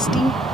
60.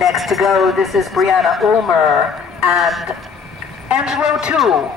Next to go, this is Brianna Uhlmer and Angelo two.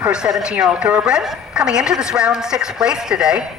Her 17-year-old thoroughbred coming into this round sixth place today.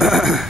Ahem.